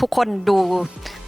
ทุกคนดู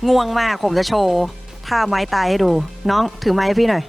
ง่วงมากผมจะโชว์ท่าไม้ตายให้ดู น้องถือไม้ให้พี่หน่อย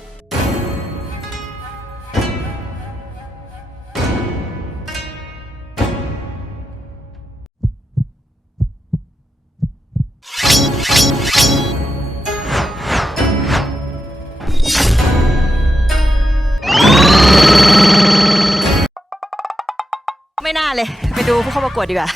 ไม่น่าเลย ไปดูผู้เข้าประกวดดีกว่า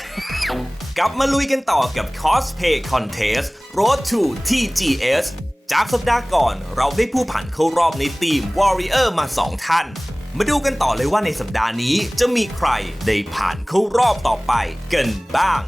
กลับมาลุยกันต่อกับ Cosplay Contest Road to TGS จากสัปดาห์ก่อนเราได้ผู้ผ่านเข้ารอบในทีม Warrior มา 2 ท่าน มาดูกันต่อเลยว่าในสัปดาห์นี้จะมีใครได้ผ่านเข้ารอบต่อไปกันบ้าง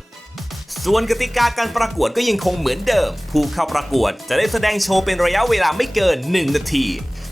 ส่วนกติกาการประกวดก็ยังคงเหมือนเดิม ผู้เข้าประกวดจะได้แสดงโชว์เป็นระยะเวลาไม่เกิน 1 นาที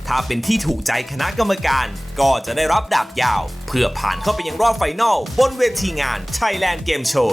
ถ้าเป็นที่ถูกใจคณะกรรมการ ก็จะได้รับดาบยาว เพื่อผ่านเข้าไปยังรอบไฟนอลบนเวทีงาน Thailand Game Show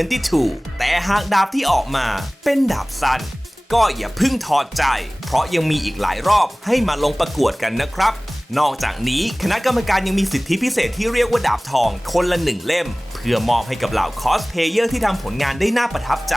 2022 แต่หากดาบที่ออกมาเป็นดาบสั้น ก็อย่าพึ่งถอดใจ เพราะยังมีอีกหลายรอบให้มาลงประกวดกันนะครับนอกจากนี้คณะกรรมการยังมีสิทธิพิเศษที่เรียกว่าดาบทองคนละหนึ่งเล่ม พื่อมอบให้กับเหล่าคอสเพเยอร์ที่ทำผลงานได้น่าประทับใจ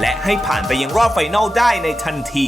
และให้ผ่านไปยังรอบไฟนอลได้ในทันที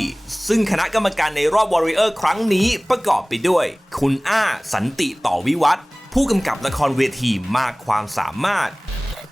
ซึ่งคณะกรรมการในรอบ Warrior ครั้งนี้ประกอบไปด้วย คุณอ้า สันติต่อวิวัฒผู้กำกับละครเวทีมากความสามารถ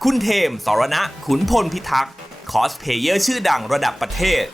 คุณเทม สรณะ ขุนพลพิทักษ์คอสเพเยอร์ชื่อดังระดับประเทศ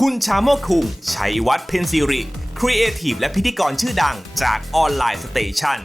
คุณชาโมกคุง ชัยวัฒน์เพนซิริครีเอทีฟและพิธีกรชื่อดังจากออนไลน์สเตชัน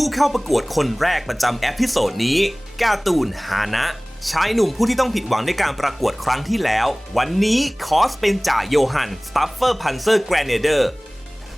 ผู้เข้าประกวดคนแรกประจำแอพิโซดนี้การ์ตูนฮานะชายหนุ่มผู้ที่ต้องผิดหวังในการประกวดครั้งที่แล้ว วันนี้คอสเป็นจ่าโยฮันสตัฟเฟอร์พันเซอร์แกรเนเดอร์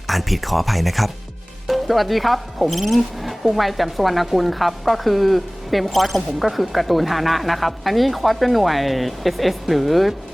อ่านผิดขออภัยนะครับ สวัสดีครับ ผมภูมิไมยแจ่มสุวรรณกุลครับ ก็คือเต็มคอร์สของผมก็คือการ์ตูนฮานะนะครับ อันนี้คอร์สเป็นหน่วย SS หรือ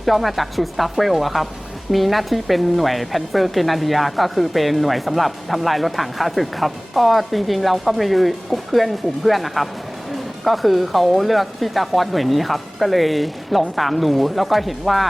ย่อมาจากชูสตัฟเวลครับ มีหน้าที่เป็นหน่วยแพนเซอร์เกนาเดียก็คือเป็นหน่วยสำหรับทำลายรถถังค่าศึกครับ ก็จริงๆเราก็มีกลุ่มเพื่อนกลุ่มเพื่อนนะครับ ก็คือเขาเลือกที่จะคอร์สหน่วยนี้ครับ ก็เลยลองตามดู แล้วก็เห็นว่า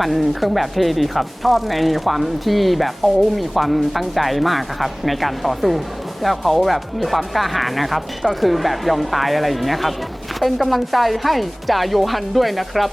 มันเครื่องแบบเท่ดีครับ ชอบในความที่แบบเขามีความตั้งใจมากครับ ในการต่อสู้ แล้วเขาแบบมีความกล้าหาญนะครับ ก็คือแบบยอมตายอะไรอย่างเงี้ยครับ เป็นกำลังใจให้จ่าโยฮันด้วยนะครับ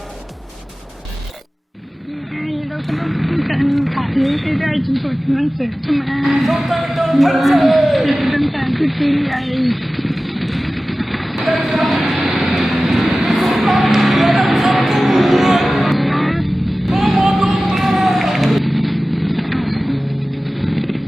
นี้ให้ได้นกว่ามันเสร็จจะมาต้องการต้องการคือจริงใหญ่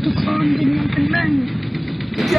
ทุกคนเป็นยังไงกันบ้างแก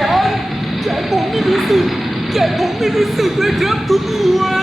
แกผมไม่รู้สึกแกผมไม่รู้สึกเลยครับทุกค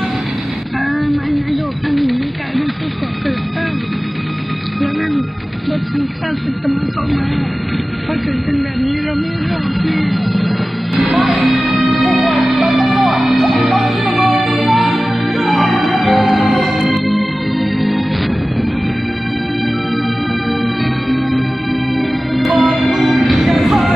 น รถทังข้าศึกกำลังเข้ามาถ้าเกิดเป็นแบบนี้เราไม่รอดแน่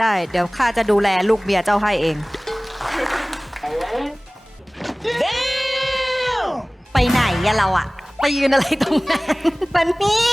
ได้ เดี๋ยวข้าจะดูแลลูกเมียเจ้าให้เอง อะเราอะไปยืนอะไรตรงนั้นมันนี่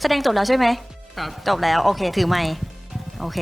แสดงจบแล้วใช่ไหมครับจบแล้วโอเค ถือไมค์โอเค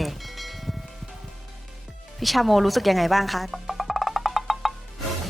พี่ชาโมรู้สึกยังไงบ้างคะ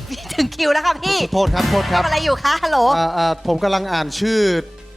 พี่ถึงคิวแล้วค่ะพี่โทษครับโทษครับทำอะไรอยู่คะฮัลโหลอ่าอ่าผมกำลังอ่านชื่อ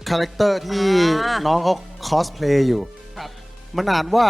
คาแรคเตอร์ที่อ่าน้องเขาคอสเพลย์อยู่ครับมันอ่านว่า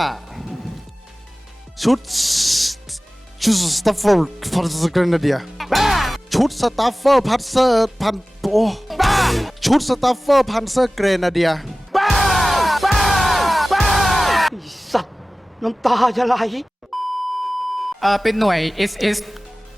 ชุดชุดสตัฟเฟอร์พันเซอร์เกรนเดีย ชุดสตัฟเฟอร์พันเซอร์พันโอ้ชุดสตัฟเฟอร์พันเซอร์เกรนเดียสัตว์น้ำตาจะไหลเอ่อเป็นหน่วย SS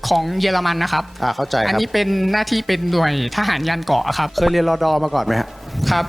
ของเยอรมันนะครับ อ่าเข้าใจอันครับ นี้เป็นหน้าที่เป็นหน่วยทหารยันเกาะครับ เคยเรียนรอดอมาก่อนไหมฮะครับ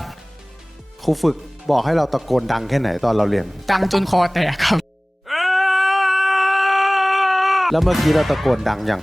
ครูฝึกบอกให้เราตะโกนดังแค่ไหนตอนเราเรียน ดังจนคอแตกครับ แล้วเมื่อกี้เราตะโกนดังยัง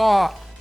ก็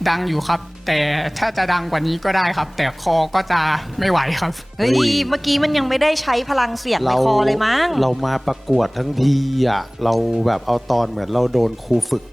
ดังอยู่ครับ แต่ถ้าจะดังกว่านี้ก็ได้ครับ แต่คอก็จะไม่ไหวครับ เฮ้ย เมื่อกี้มันยังไม่ได้ใช้พลังเสียงในคอเลยมั้ง เรามาประกวดทั้งทีอะเราแบบเอาตอนเหมือนเราโดนครูฝึก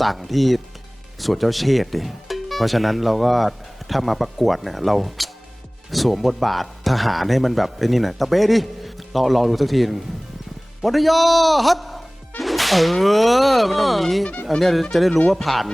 สั่งที่สวนเจ้าเชษฐ์ดิเพราะฉะนั้นเราก็ถ้ามาประกวดเนี่ยเราสวมบทบาททหารให้มันแบบไอ้นี่หน่อยตะเบ้ดิรอรอดูสักทีหนึงวันยอฮัทเออมันต้องอย่างนี้ อันเนี้ยจะได้รู้ว่าผ่าน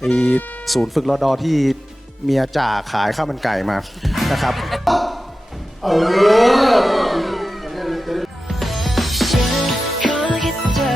ไอศูนย์ฝึกรอดอที่เมียจ่าขายข้าวมันไก่มานะครับ ฉันขอแค่เธอได้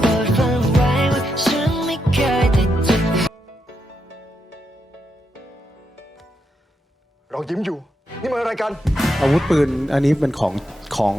โปรดฟังไว้ว่าฉันไม่เคยได้เจอ เรายิ้มอยู่ นี่มันอะไรกัน อาวุธปืนอันนี้เป็นของของ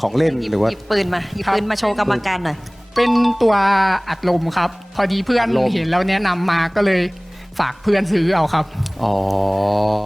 ของเล่นหยิบหรือว่า หยิบปืนมาหยิบครับปืนมาโชว์กรรมการหน่อย เป็นตัวอัดลมครับ พอดีเพื่อนอัดลม เห็นแล้วแนะนำมาก็เลยฝากเพื่อนซื้อเอาครับ อ๋อ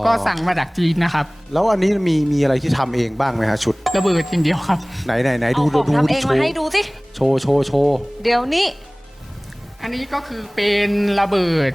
ก็สั่งมาจากจีนนะครับ แล้วอันนี้มีมีอะไรที่ทำเองบ้างไหมฮะชุดระเบิดอย่างเดียวครับ ไหนไหนไหนเอาดูขดูองดูทำเองโชมาว์ให้ดูสิ โชว์โชว์โชว์เดี๋ยวนี้ อันนี้ก็คือเป็นระเบิด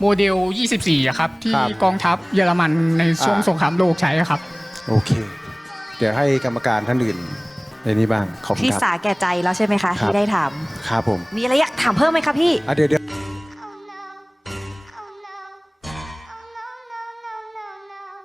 โมเดล 24อะครับ ที่ครับกองทัพเยอรมันในช่วงอ่าสงครามโลกใช้อะครับ โอเค เดี๋ยวให้กรรมการท่านอื่น ในนี้บ้างขอบคุณพี่ครับสาแก่ใจแล้วใช่ไหมคะ ครับ ที่ได้ถาม ครับผมมีอะไรอยากถามเพิ่มไหมคะพี่ อะเดี๋ยวเดี๋ยว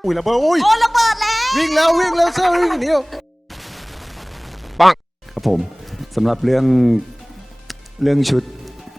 อุ้ยระเบิดอุ้ยโอ้ระเบิดแล้ว วิ่งแล้ววิ่งแล้วเซอร์วิ่งหนีแล้วครับผมสำหรับเรื่องเรื่องชุด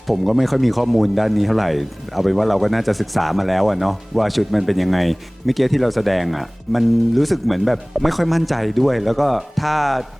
ผมก็ไม่ค่อยมีข้อมูลด้านนี้เท่าไหร่ เอาเป็นว่าเราก็น่าจะศึกษามาแล้วอะเนาะว่าชุดมันเป็นยังไงเมื่อกี้ที่เราแสดงอะมันรู้สึกเหมือนแบบไม่ค่อยมั่นใจด้วย แล้วก็ถ้า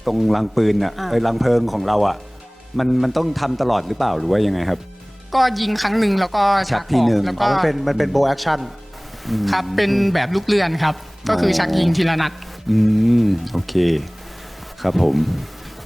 ตรงลังปืนอะอ่าไอ้ลังเพลิงของเราอะมันมันต้องทำตลอดหรือเปล่าหรือว่ายังไงครับ ก็ยิงครั้งหนึ่งแล้วก็ชักทีหนึ่งออกแล้วอ๋ก็อมันเป็นมันเป็นโบแอคชั่น ครับเป็นแบบลูกเรือนครับ ก็คือชักยิงทีละนัด อืมโอเค ครับผม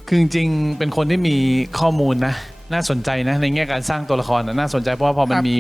คือจริงๆเป็นคนที่มีข้อมูลนะ น่าสนใจนะในแง่การสร้างตัวละครนะน่าสนใจเพราะว่าพอมันครับ มี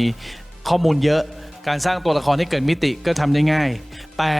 ข้อมูลเยอะการสร้างตัวละครให้เกิดมิติก็ทำได้ง่าย แต่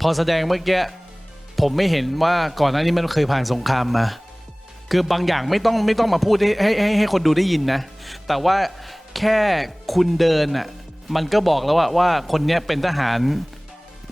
พอแสดงเมื่อกี้ผมไม่เห็นว่าก่อนหน้านี้มันเคยผ่านสงครามมา คือบางอย่างไม่ต้องไม่ต้องมาพูดให้ให้ให้ให้คนดูได้ยินนะ แต่ว่าแค่คุณเดินอะมันก็บอกแล้วว่าว่าคนเนี้ยเป็นทหาร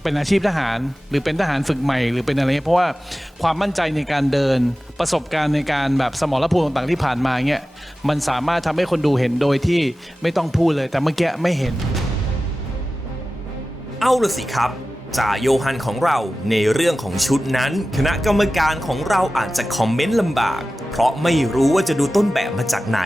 เป็นอาชีพทหาร หรือเป็นทหารฝึกใหม่หรือเป็นอะไรเพราะว่าความมั่นใจในการเดินประสบการณ์ในการแบบสมรภูมิต่างๆที่ผ่านมาเงี้ยมันสามารถทำให้คนดูเห็นโดยที่ไม่ต้องพูดเลย แต่เมื่อกี้ไม่เห็น เอาละสิครับจ่าโยฮันของเราในเรื่องของชุดนั้น คณะกรรมการของเราอาจจะคอมเมนต์ลำบาก เพราะไม่รู้ว่าจะดูต้นแบบมาจากไหน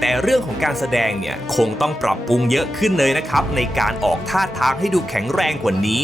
แต่เรื่องของการแสดงเนี่ย คงต้องปรับปรุงเยอะขึ้นเลยนะครับ ในการออกท่าทางให้ดูแข็งแรงกว่านี้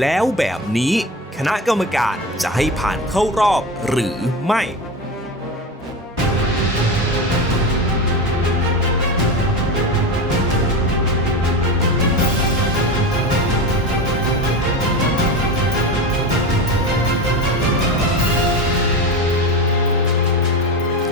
แล้วแบบนี้คณะกรรมการจะให้ผ่านเข้ารอบหรือไม่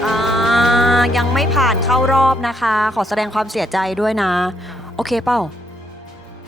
อ่ายังไม่ผ่านเข้ารอบนะคะ ขอแสดงความเสียใจด้วยนะ โอเคเปล่า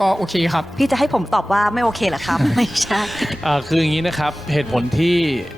ก็โอเคครับ พี่จะให้ผมตอบว่าไม่โอเคเหรอครับ ไม่ใช่ อ่าคืออย่างนี้นะครับเหตุผลที่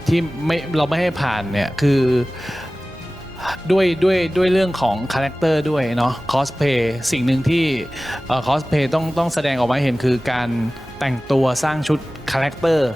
ที่ไม่เราไม่ให้ผ่านเนี่ยคือด้วยด้วยด้วยเรื่องของคาแรคเตอร์ด้วยเนาะคอสเพย์สิ่งหนึ่งที่คอสเพย์ต้องต้องแสดงออกมาให้เห็นคือการแต่งตัวสร้างชุดคาแรคเตอร์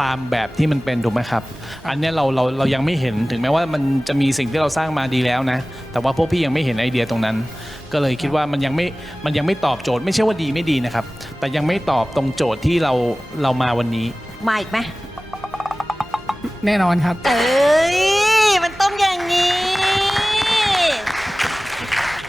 ตามแบบที่มันเป็นถูกไหมครับ อันเนี้ยเราเราเรายังไม่เห็นถึงแม้ว่ามันจะมีสิ่งที่เราสร้างมาดีแล้วนะ แต่ว่าพวกพี่ยังไม่เห็นไอเดียตรงนั้น ก็เลยคิดว่ามันยังไม่มันยังไม่ตอบโจทย์ไม่ใช่ว่าดีไม่ดีนะครับ แต่ยังไม่ตอบตรงโจทย์ที่เราเรามาวันนี้ มาอีกไหมแน่นอนครับ เอ้ย มันต้องอย่างนี้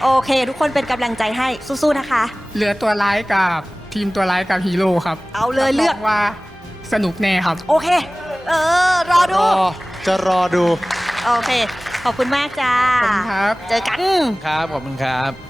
โอเค ทุกคนเป็นกำลังใจให้สู้ๆนะคะ เหลือตัวร้ายกับทีมตัวร้ายกับฮีโร่ครับเอาเลยเลือก รับรงว่า สนุกแน่ครับ โอเค เออ รอดู รอจะรอดู โอเค ขอบคุณมากจ้า ขอบคุณครับ เจอกัน ครับ ขอบคุณครับ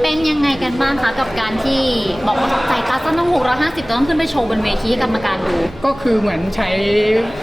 เป็นยังไงกันบ้างคะกับการที่บอกว่าจ่ายตาสั้นต้อง 650ต้องขึ้นไปโชว์บนเวทีให้กรรมการดู ก็คือเหมือนใช้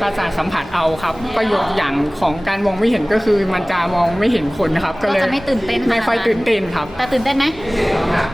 ประสาทสัมผัสเอาครับ ประโยชน์อย่างของการมองไม่เห็นก็คือมันจะมองไม่เห็นคนนะครับ ก็เลยก็จะไม่ตื่นเต้นขนาดนั้นไม่ค่อยตื่นเต้นครับ แต่ตื่นเต้นไหม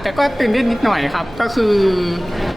แต่ก็ตื่นเต้นนิดหน่อยครับ ก็คือ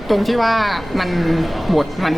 ตรงที่ว่ามันบทมัน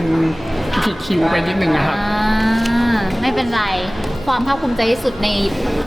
ผิดคิวไปนิดนึงนะครับอ่าไม่เป็นไร ความภาคภูมิใจที่สุดใน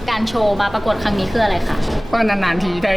การโชว์มาประกวดครั้งนี้คืออะไรคะก็นานๆทีได้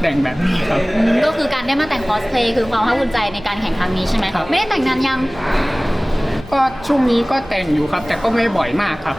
แต่งแบบนี้ครับ ก็คือการได้มาแต่งคอสเพลย์คือความภาคภูมิใจในการแข่งครั้งนี้ใช่ไหมไม่ได้แต่งนานยังก็ช่วงนี้ก็แต่งอยู่ครับ แต่ก็ไม่บ่อยมากครับ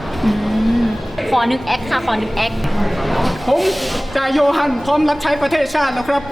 ขอนึกแอคค่ะขอนึกแอคผมจ่าโยฮันพร้อมรับใช้ประเทศชาติแล้วครับ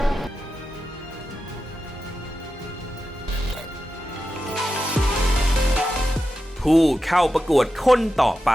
ผู้เข้าประกวดคนต่อไป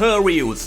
p e r i l s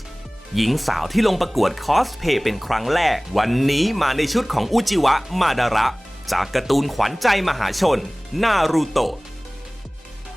หญิงสาวที่ลงประกวดคอสเพย์เป็นครั้งแรก วันนี้มาในชุดของอุจิวะมาดาระ จากการ์ตูนขวัญใจมหาชน นารูโตะ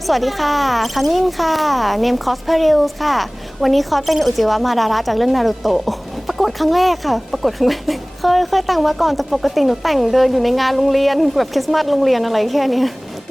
สวัสดีค่ะคามินค่ะ เนมคอสเพริลส์ค่ะ วันนี้คอสเป็นอุจิวะมาดาระจากเรื่องนารูโตะ ประกวดครั้งแรกค่ะ ประกวดครั้งแรก เคยเคยแต่งมาก่อนแต่ปกติหนูแต่งเดินอยู่ในงานโรงเรียนแบบคริสต์มาสโรงเรียนอะไรแค่นี้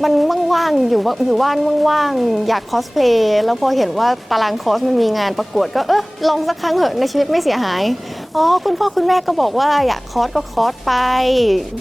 มันว่างๆอยู่ว่าอยู่บ้านว่างๆอยากคอสเพลย์แล้วพอเห็นว่าตารางคอสมันมีงานประกวดก็เออลองสักครั้งเถอะในชีวิตไม่เสียหายอ๋อคุณพ่อคุณแม่ก็บอกว่าอยากคอสก็คอสไป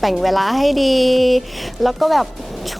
แบ่งเวลาให้ดี แล้วก็แบบ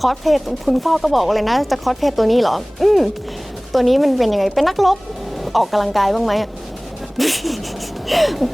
คอสเพลย์คุณพ่อก็บอกเลยนะ จะคอสเพลย์ตัวนี้เหรอ อืมตัวนี้มันเป็นยังไงเป็นนักรบออกกำลังกายบ้างไหม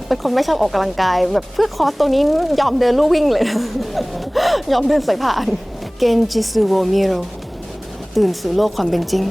เป็นคนไม่ชอบออกกำลังกาย แบบเพื่อคอสตัวนี้ยอมเดินลู่วิ่งเลยนะยอมเดินสายผ่าน เกนจิซูโวมิโรตื่นสู่โลกความเป็นจริง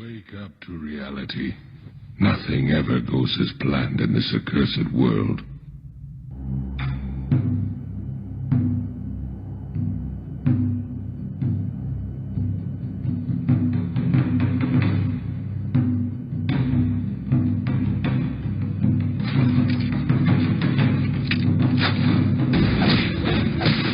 Wake up to reality. Nothing ever goes as planned in this accursed world.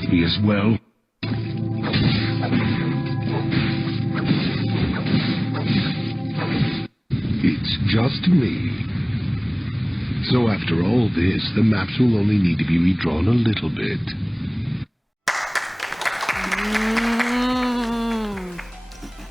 With me as well? It's just me. So after all this, the maps will only need to be redrawn a little bit.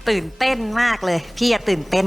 ตื่นเต้นมากเลย พี่อะตื่นเต้น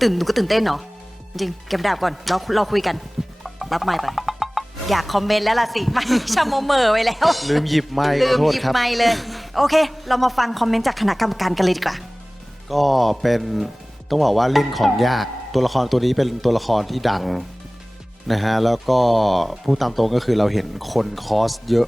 ตื่นหนูก็ตื่นเต้นเหรอจริงเก็บดาบก่อนเราเราคุยกัน รับไมค์ไป อยากคอมเมนต์แล้วล่ะสิไม่ชะโมเหมอไว้แล้ว ลืมหยิบไมค์ลืขอมโทษหยิบครับ ไมค์เลย โอเค เรามาฟังคอมเมนต์จากคณะกรรมการกันเลยดีกว่า ก็เป็นต้องบอกว่าเล่นของยากตัวละครตัวนี้เป็นตัวละครที่ดังนะฮะแล้วก็พูดตามตรงก็คือเราเห็นคนคอสเยอะ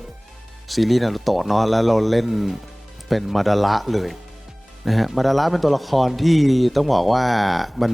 ซีรีส์นารุโตะเนาะแล้วเราเล่นเป็นมาดาระเลยนะฮะมาดาระเป็นตัวละครที่ต้องบอกว่ามัน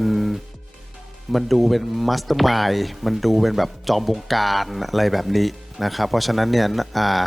มันดูเป็นมัสเตอร์มายมันดูเป็นแบบจอมบงการอะไรแบบนี้นะครับ เพราะฉะนั้นเนี่ยอ่า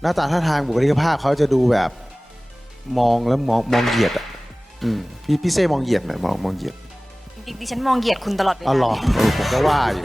หน้าตาท่าทางบุคลิกภาพเขาจะดูแบบมองแล้วมองมองเหยียดอะอืมพี่พี่เซ่มองเหยียดหน่อยมองมองเหยียดจริงๆดิฉันมองเหยียดคุณตลอดเวอ๋อลาเหรอเออผมก็ว่าอยู่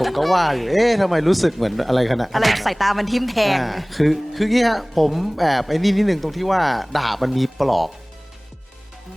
ผมก็ว่าอยู่ เอ๊ะทำไมรู้สึกเหมือนอะไรขนาดอะไรสายตามันทิ่มแทงอ่าคือคืองี้ฮะผมแอบไอ้นี่นิดนึงตรงที่ว่าดาบมันมีปลอก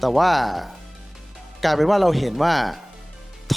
แต่ว่ากลายเป็นว่าเราเห็นว่า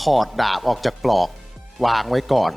ถอดดาบออกจากปลอกวางไว้ก่อน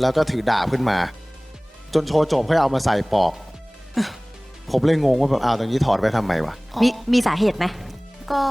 แล้วก็ถือดาบขึ้นมา จนโชว์จบค่อยเอามาใส่ปลอก ผมเลยงงว่าแบบอ้าวตรงนี้ถอดไปทำไมวะมีมีสาเหตุไหมก็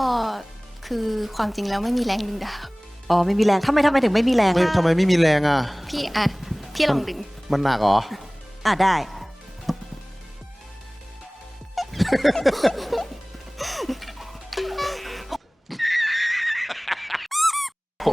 คือความจริงแล้วไม่มีแรงดึงดาบอ๋อไม่มีแรงทำไมทำไมถึงไม่มีแรงไม่ทำไมไม่มีแรงอะ พี่อะพี่ลองดึง มันหนักเหรอ อะได้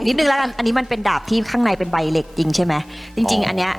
นิดนึงแล้วกันอันนี้มันเป็นดาบที่ข้างในเป็นใบเหล็กจริงใช่ไหมจริง ๆ อันเนี้ย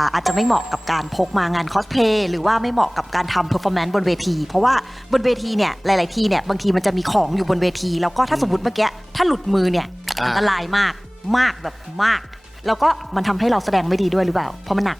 าอาจจะไม่เหมาะกับการพกมางานคอสเพลย์หรือว่าไม่เหมาะกับการทำเพอร์ฟอร์แมนซ์บนเวที เพราะว่าบนเวทีเนี่ยหลาย ๆ ที่เนี่ยบางทีมันจะมีของอยู่บนเวที แล้วก็ถ้าสมมติเมื่อกี้ถ้าหลุดมือเนี่ยอ่า อันตรายมากมากแบบมาก แล้วก็มันทำให้เราแสดงไม่ดีด้วยหรือเปล่า เพราะมันหนัก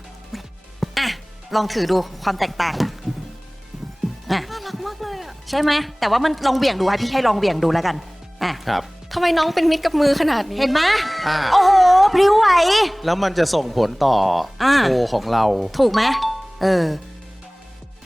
อะลองถือดูความแตกต่างอะน่ารักมากเลยอะ ใช่ไหมแต่ว่ามันลองเหวี่ยงดูให้พี่ให้ลองเหวี่ยงดูแล้วกันอะ ครับ ทำไมน้องเป็นมิตรกับมือขนาดนี้ เห็นไหมอ่า โอ้โหพริ้วไหว แล้วมันจะส่งผลต่ออา โชว์ของเรา ถูกไหมเออ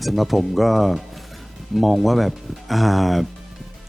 สำหรับผมก็มองว่าแบบอา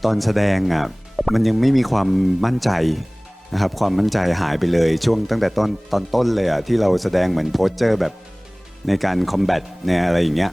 ตอนแสดงอะมันยังไม่มีความมั่นใจนะครับความมั่นใจหายไปเลยช่วงตั้งแต่ต้นตอนต้นเลยอะที่เราแสดงเหมือนโพสเจอร์แบบในการคอมแบทในอะไรอย่างเงี้ย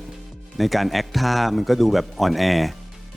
ในการแอคท่ามันก็ดูแบบอ่อนแอ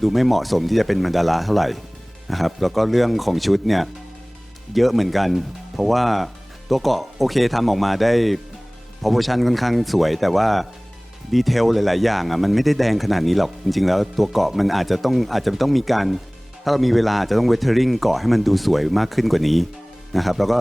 ดูไม่เหมาะสมที่จะเป็นมันดาราเท่าไหร่ นะครับแล้วก็เรื่องของชุดเนี่ยเยอะเหมือนกัน เพราะว่าตัวเกาะโอเคทำออกมาได้ proportion ค่อนข้างสวย แต่ว่าดีเทลหลาย ๆ อย่างอะมันไม่ได้แดงขนาดนี้หรอกจริง ๆ แล้วตัวเกาะมันอาจจะต้องอาจจะต้องมีการ ถ้าเรามีเวลาจะต้องเวทเทอริงเกาะให้มันดูสวยมากขึ้นกว่านี้นะครับแล้วก็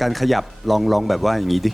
การขยับลองลองแบบว่าอย่างนี้ดิ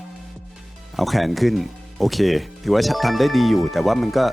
เอาแขนขึ้นโอเค ถือว่าทำได้ดีอยู่ แต่ว่ามันก็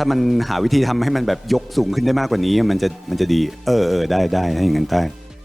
ถ้ามันหาวิธีทำให้มันแบบยกสูงขึ้นได้มากกว่านี้ มันจะมันจะดี เออเออได้ได้ให้อย่างนั้นได้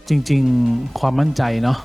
จริง ๆ ความมั่นใจเนาะ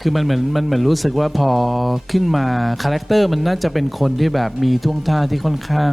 คือมันเหมือนมันเหมือนรู้สึกว่าพอขึ้นมาคาแรคเตอร์มันน่าจะเป็นคนที่แบบมีท่วงท่าที่ค่อนข้าง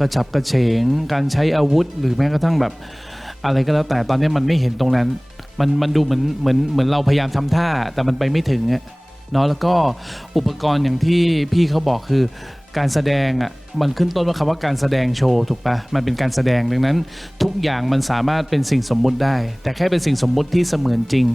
กระฉับกระเฉง การใช้อาวุธ หรือแม้กระทั่งแบบ อะไรก็แล้วแต่ตอนนี้มันไม่เห็นตรงนั้น มันมันดูเหมือนเหมือนเหมือนเราพยายามทำท่าแต่มันไปไม่ถึงเนาะแล้วก็อุปกรณ์อย่างที่พี่เขาบอกคือ การแสดงอะมันขึ้นต้นว่าคำว่าการแสดงโชว์ถูกปะมันเป็นการแสดงดังนั้น ทุกอย่างมันสามารถเป็นสิ่งสมมุติได้ แต่แค่เป็นสิ่งสมมุติที่เสมือนจริง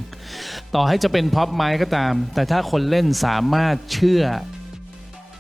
ต่อให้จะเป็นพ็อปไม้ก็ตาม แต่ถ้าคนเล่นสามารถเชื่อ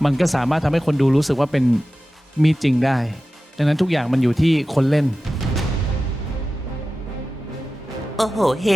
มันก็สามารถทำให้คนดูรู้สึกว่าเป็นมีจริงได้ ดังนั้นทุกอย่างมันอยู่ที่คนเล่น โอ้โหเฮ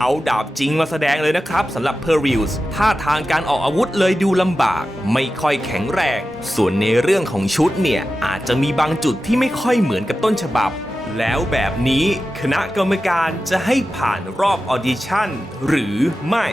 เอาดาบจริงมาแสดงเลยนะครับสำหรับ p e r i l s ท่าทางการออกอาวุธเลยดูลำบาก ไม่ค่อยแข็งแรง ส่วนในเรื่องของชุดเนี่ย อาจจะมีบางจุดที่ไม่ค่อยเหมือนกับต้นฉบับ แล้วแบบนี้คณะกรรมการจะให้ผ่านรอบออดิชั่นหรือไม่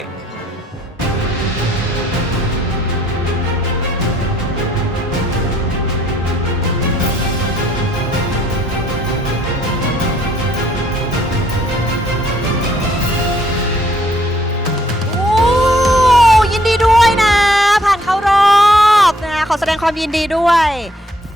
ความยินดีด้วย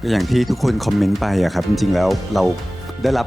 ก็อย่างที่ทุกคนคอมเมนต์ไปอะครับ จริงๆแล้วเราได้รับ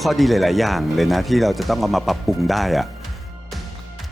ข้อดีหลาย ๆ อย่างเลยนะ ที่เราจะต้องเอามาปรับปรุงได้อะ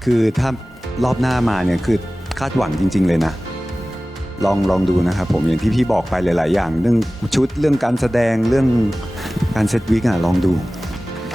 คือถ้ารอบหน้ามาเนี่ยคือคาดหวังจริง ๆ เลยนะ ลองลองดูนะครับผมอย่างที่พี่บอกไปหลาย ๆ อย่าง เรื่องชุดเรื่องการแสดงเรื่องการเซตวิกอะลองดู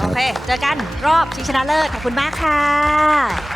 คโอรับเค เจอกันรอบชิงชนะเลิศขอบคุณมากค่ะ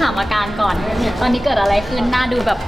ถามอาการก่อน ตอนนี้เกิดอะไรขึ้นหน้าดูแบบ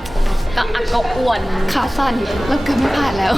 กระอักกระอ่วนขาสั่นแล้วเกือบไม่ผ่านแล้ว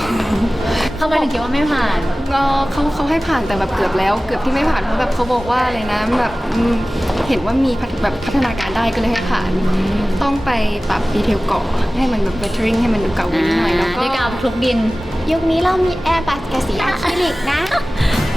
ทำไมถึงคิดว่าไม่ผ่าน ก็เขาเขาให้ผ่านแต่แบบเกือบแล้ว เกือบที่ไม่ผ่านเพราะแบบเขาบอกว่าอะไรนะแบบอืมเห็นว่ามีพัฒแบบพัฒนาการได้ก็เลยให้ผ่าน ต้องไปปรับดีเทลเกาะให้มันแบบเบเทอริงให้มันดูเก่าหน่อยแล้วก็ด้วยกาวทุบดิน ยุคนี้เรามีแอร์บัสกับสีอะคริลิกนะเ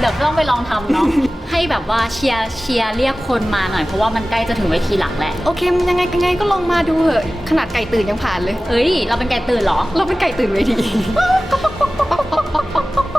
ดี๋ยวต้องไปลองทำเนาะ ให้แบบว่าเชียร์เชียร์เรียกคนมาหน่อยเพราะว่ามันใกล้จะถึงเวทีหลักแล้ว โอเคมันยังไงยังไงก็ลองมาดูเถอะ ขนาดไก่ตื่นยังผ่านเลย เอ้ย เราเป็นไก่ตื่นเหรอ เราเป็นไก่ตื่นเวที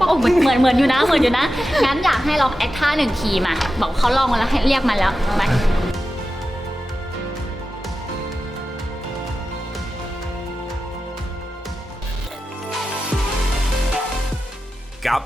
โอ้เหมือนเหมือนเหมือนอยู่นะ เหมือนอยู่นะ งั้นอยากให้ลองแอคท่าหนึ่งทีมา บอกเขาลองมาแล้วให้เรียกมาแล้วมา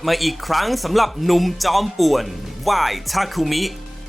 มาอีกครั้งสำหรับหนุ่มจอมป่วนว่ายทาคุมิ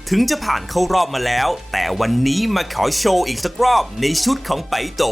ถึงจะผ่านเข้ารอบมาแล้ว แต่วันนี้มาขอโชว์อีกสักรอบในชุดของไปโต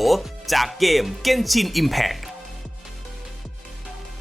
จากเกม Genshin Impact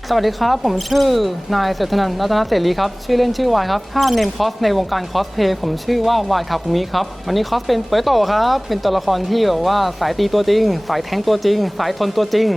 สวัสดีครับ ผมชื่อนายเศรษฐนันรัตนเสรีครับ ชื่อเล่นชื่อวายครับ ถ้าเนมคอสในวงการคอสเพลย์ผมชื่อว่าวายคาคุมิครับ วันนี้คอสเป็นเปโตะครับ เป็นตัวละครที่แบบว่าสายตีตัวจริง สายแทงตัวจริง สายทนตัวจริง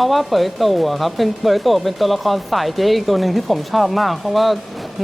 ราะว่าเปยโตะครับ เป็นเปยโตะเป็นตัวละครสายเจ๊อีกตัวหนึ่งที่ผมชอบมาก เพราะว่า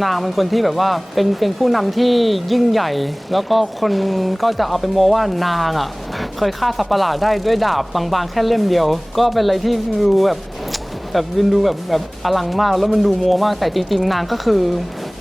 นางเป็นคนที่แบบว่าเป็นเป็นผู้นำที่ยิ่งใหญ่ แล้วก็คนก็จะเอาไปโมว่านางอะ เคยฆ่าสัตว์ประหลาดได้ด้วยดาบบางๆแค่เล่มเดียว ก็เป็นอะไรที่ดูแบบแบบมันดูแบบแบบอลังมากแล้วมันดูโมมากแต่จริง ๆ นางก็คือ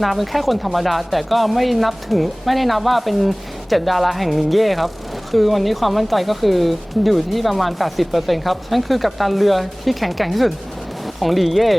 นางเป็นแค่คนธรรมดา แต่ก็ไม่นับถึงไม่ได้นับว่าเป็นเจ็ดดาราแห่งมิงเย่ครับ คือวันนี้ความมั่นใจก็คืออยู่ที่ประมาณ 80%ครับนั่นคือกัปตันเรือที่แข็งแกร่งที่สุดของหลีเย่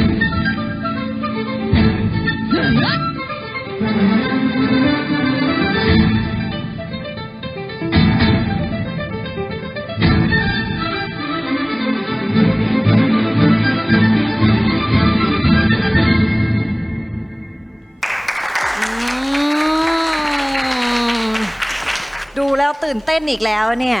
ตื่นเต้นอีกแล้วเนี่ย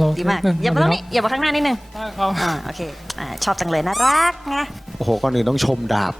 รอดีมากแป๊บนึงอย่ามาตรงนี้อย่ามาข้างหน้านิดนึงได้ครับอ่าโอเคอ่าชอบจังเลยน่ารักนะโอ้โหก่อนอื่นต้องชมดาบ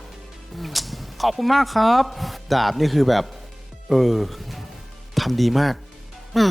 ขอบคุณมากครับ ดาบนี่คือแบบ เออทำดีมากอืม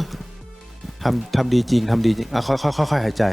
ทำทำดีจริงทำดีจริงอะค่อยค่อยค่อยค่อยหายใจ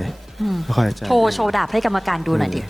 อืมค่อยๆหายใจ โชว์โชว์ดาบให้กรรมการดูหน่อยดิ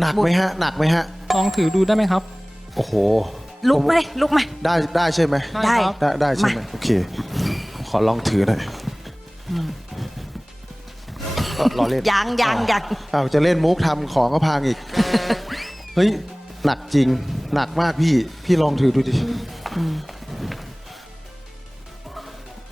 หนักไหมฮะ หนักไหมฮะ ลองถือดูได้ไหมครับ โอ้โหลุกไหมลุกไหม ได้ได้ใช่ไหมได้ครับได้ได้ใช่ไหมโอเคข อลองถือหน่อยเอ่อรอเล่นยังยังยังอ้าวจะเล่นมุกทำของก็พังอีก เฮ้ย หนักจริง หนักมากพี่ พี่ลองถือดูดิ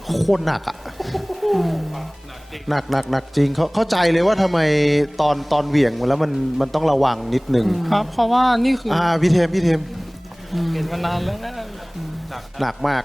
โคตรหนักอะหนักหนักหนักจริงเขาเข้าใจเลยว่าทำไมตอนตอนเหวี่ยงแล้วมันมันต้องระวังนิดนึงครับ เพราะว่านี่คือออ่าพี่เทมพี่เทมเห็นมานานแล้วนะหนักมาก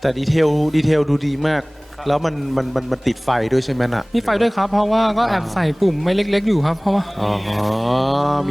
แต่ดีเทลดีเทลดูดีมาก แล้วมันมันมันมันติดไฟด้วยใช่ไหมน่ะ มีไฟด้วยครับ เพราะว่าก็แอบใส่ปุ่มไม่เล็ก ๆ อยู่ครับ เพราะว่าอ๋อ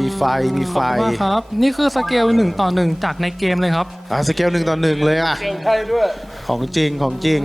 มีไฟมีไฟขอบคุณมากครับ นี่คือสเกลหนึ่งต่อหนึ่งจากในเกมเลยครับ อ่าสเกลหนึ่งต่อหนึ่งเลยอะ ใช่ด้วย ของจริงของจริง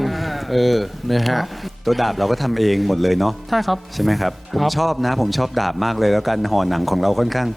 เออนะฮะ ตัวดาบเราก็ทำเองหมดเลยเนาะใช่ครับ ใช่ไหมครับ ผมครับชอบนะ ผมชอบดาบมากเลย แล้วกันห่อหนังของเราค่อนข้าง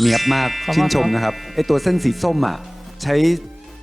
เนียบมากขอบคุณ ชื่นชมครับนะครับไอตัวเส้นสีส้มอะใช้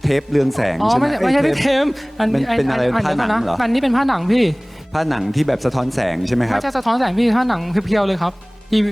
เทปเรืองแสงอ๋อใช่ไหมไม่ใช่ไม่ใช่อ้ยพี่เทมอันนี้มันเป็นอะไรอัผ้าหนังดี๋ยวก่เหรออันนี้เป็นผ้าหนังพี่ผ้าหนังที่แบบสะท้อนแสงใช่ไหมครับ ไม่ใช่สะท้อนแสงพี่ผ้าหนังเพียวๆเลยครับ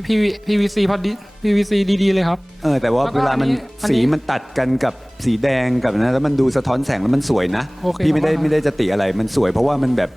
PV PVC พอดี PVC ดีๆเลยครับ เออแต่ว่าแล้วก็เวลามันอันนี้อันนี้สีมันตัดกันกับสีแดงกับนะแล้วมันดูสะท้อนแสงแล้วมันสวยนะโอเคพี่ไม่ได้ผมว่าไม่ได้จะติอะไรมันสวย เพราะว่ามันแบบ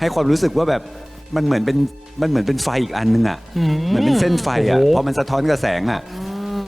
ให้ความรู้สึกว่าแบบมันเหมือนเป็นมันเหมือนเป็นไฟอีกอันนึงอะอืมเหมือนเป็นเส้นไฟอะโอ้โห พอมันสะท้อนกับแสงอะ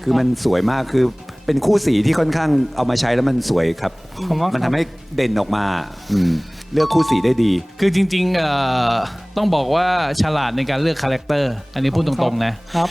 คือมันสวยมากคือ เป็นคู่สีที่ค่อนข้างเอามาใช้แล้วมันสวยครับ ผมว่ามันคทำรับให้เด่นออกมาอืมเลือกคู่สีได้ดี คือจริงๆเอ่อต้องบอกว่าฉลาดในการเลือกคาแรคเตอร์ อันนี้พูดตรงๆนะ ครับ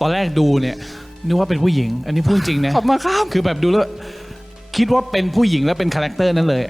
ตอนแรกดูเนี่ยนึกว่าเป็นผู้หญิง อันนี้พูดจริงนะ ขอบคุณครับ คือแบบดูแล้วคิดว่าเป็นผู้หญิงแล้วเป็นคาแรคเตอร์นั้นเลย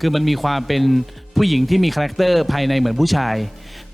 คือมันมีความเป็นผู้หญิงที่มีคาแรคเตอร์ภายในเหมือนผู้ชาย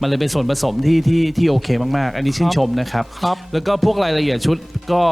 มันเลยเป็นส่วนผสมที่ที่ที่โอเคมากๆ อันนี้ชื่นชมนะครับ ครับ แล้วก็พวกรายละเอียดชุดก็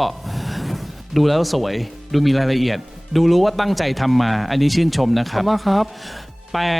ดูแล้วสวย ดูมีรายละเอียด ดูรู้ว่าตั้งใจทำมา อันนี้ชื่นชมนะคขอรับบคุณมากครับ แต่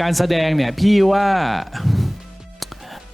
การแสดงเนี่ยพี่ว่า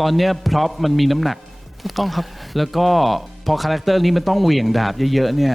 ตอนเนี้ยพร็อพมันมีน้ำหนัก ถูกต้องครับ แล้วก็พอคาแรคเตอร์นี้มันต้องเหวี่ยงดาบเยอะๆเนี่ย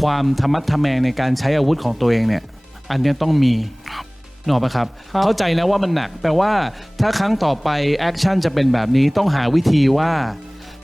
ความธรรมัดทะแมงในการใช้อาวุธของตัวเองเนี่ยอันเนี้ยต้องมีหนกออกปะครับ ครับ เข้าใจนะว่ามันหนักแต่ว่าถ้าครั้งต่อไปแอคชั่นจะเป็นแบบนี้ต้องหาวิธีว่า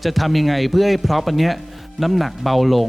จะทำยังไงเพื่อให้พร็อพอันเนี้ย น้ำหนักเบาลง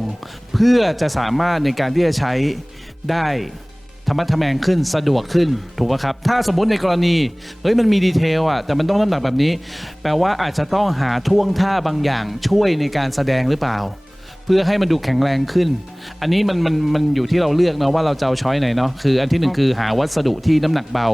เพื่อจะสามารถในการที่จะใช้ได้ธรรมะทแมงขึ้นสะดวกขึ้นถูกไหมครับ ถ้าสมมติในกรณีเฮ้ยมันมีดีเทลอะแต่มันต้องน้ำหนักแบบนี้ แปลว่าอาจจะต้องหาท่วงท่าบางอย่างช่วยในการแสดงหรือเปล่า พื่อให้มันดูแข็งแรงขึ้น อันนี้มันมันมันอยู่ที่เราเลือกนะว่าเราจะเอาช้อยไหนเนาะคืออันที่หนึ่งคือหาวัสดุที่น้ำหนักเบา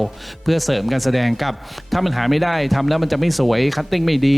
เพื่อเสริมการแสดงกับ ถ้ามันหาไม่ได้ทำแล้วมันจะไม่สวยคัตติ้งไม่ดี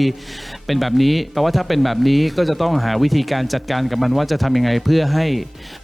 เป็นแบบนี้แปลว่าถ้าเป็นแบบนี้ก็จะต้องหาวิธีการจัดการกับมันว่าจะทำยังไงเพื่อให้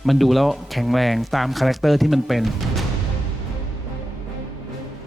มันดูแล้วแข็งแรงตามคาแรคเตอร์ที่มันเป็น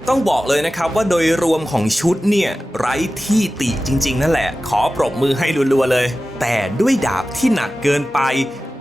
ต้องบอกเลยนะครับว่าโดยรวมของชุดเนี่ยไร้ที่ติจริง ๆ นั่นแหละ ขอปรบมือให้รัวๆเลย แต่ด้วยดาบที่หนักเกินไป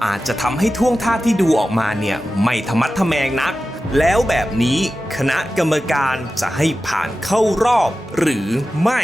อาจจะทำให้ท่วงท่าที่ดูออกมาเนี่ยไม่ธรรมัดทะแมงนัก แล้วแบบนี้คณะกรรมการจะให้ผ่านเข้ารอบหรือไม่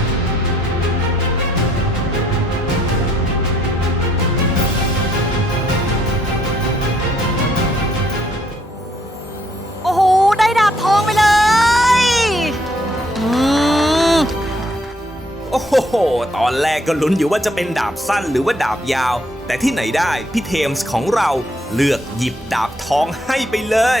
โอ้โห ตอนแรกก็ลุ้นอยู่ว่าจะเป็นดาบสั้นหรือว่าดาบยาว แต่ที่ไหนได้พี่เทมส์ของเราเลือกหยิบดาบทองให้ไปเลย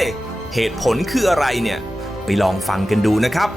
เหตุผลคืออะไรเนี่ย ไปลองฟังกันดูนะครับ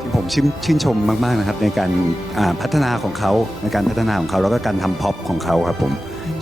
ที่ผมชื่นชื่นชมมากๆนะครับในการอ่าพัฒนาของเขาในการพัฒนาของเขาแล้วก็การทำพ็อปของเขาครับผม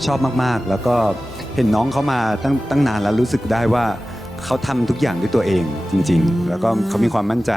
ชอบมากๆ แล้วก็เห็นน้องเขามาตั้งตั้งนานแล้วรู้สึกได้ว่าเขาทำทุกอย่างด้วยตัวเองจริง ๆ แล้วก็เขามีความมั่นใจ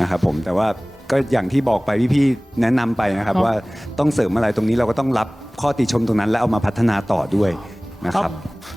นะครับผมแต่ว่า ก็อย่างที่บอกไปพี่ๆแนะนำไปนะครับครับว่าต้องเสริมอะไรตรงนี้เราก็ต้องรับข้อติชมตรงนั้น แล้วเอามาพัฒนาต่อด้วยนะครับ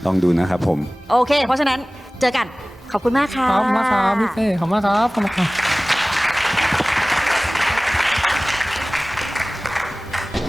ลองดูนะครับผม โอเค เพราะฉะนั้นเจอกันขอบคุณมากค่ะ ขอบคุณมากครับพี่เต้ขอบคุณมากครับขอบคุณครับ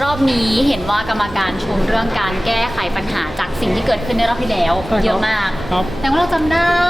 รอบนี้เห็นว่ากรรมการชมเรื่องการแก้ไขปัญหาจากสิ่งที่เกิดขึ้นในรอบที่แล้ว ใช่ครับเยอะมาก ครับ แต่ว่าเราจำได้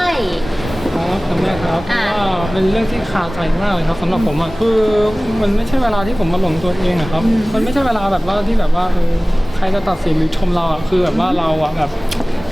ครับจำได้ครับเพอ่าราะว่าเป็นเรื่องที่คาใจมากเลยครับสำหรับผมอะคือมันไม่ใช่เวลาที่ผมมาหลงตัวเองอะครับมันไม่ใช่เวลาแบบว่าที่แบบว่าเออใครจะตัดสินหรือชมเราอะคือแบบว่าเราอะแบบ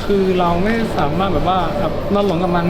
คือเราไม่สามารถแบบว่าแบบมาหลงกับมัน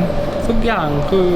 ทุกอย่างคือ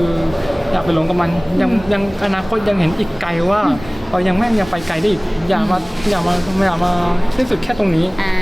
อยากไปหลงกับมัน ยังยังอนาคตยังเห็นอีกไกลว่าเรายังแม่งยังไปไกลได้อีกอย่ามาอย่ามาอย่ามาที่สุดแค่ตรงนี้อ่า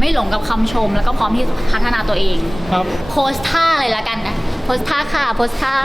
ไม่หลงกับคำชมแล้วก็พร้อมที่จะพัฒนาตัวเอง ครับโพสท่าเลยละกันนะ โพสท่าค่ะ โพสท่า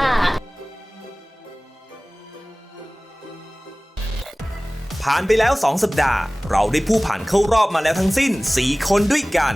ผ่านไปแล้ว 2 สัปดาห์ เราได้ผู้ผ่านเข้ารอบมาแล้วทั้งสิ้น 4 คนด้วยกัน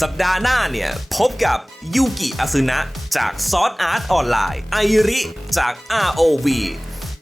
สัปดาห์หน้าเนี่ย พบกับยูกิอาซึนะ จากซอ r อาร์ตออนไลน์ไอริจาก ROV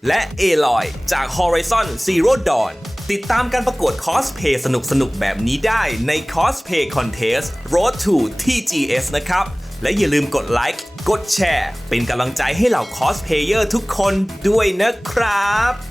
และเอลอยจาก Horizon Zero Dawn ติดตามการประกวดคอสเพย์สนุกๆ แบบนี้ได้ใน Cosplay Contest Road to TGS นะครับ และอย่าลืมกดไลค์กดแชร์ เป็นกำลังใจให้เหล่าคอสเพลเยอร์ทุกคนด้วยนะครับ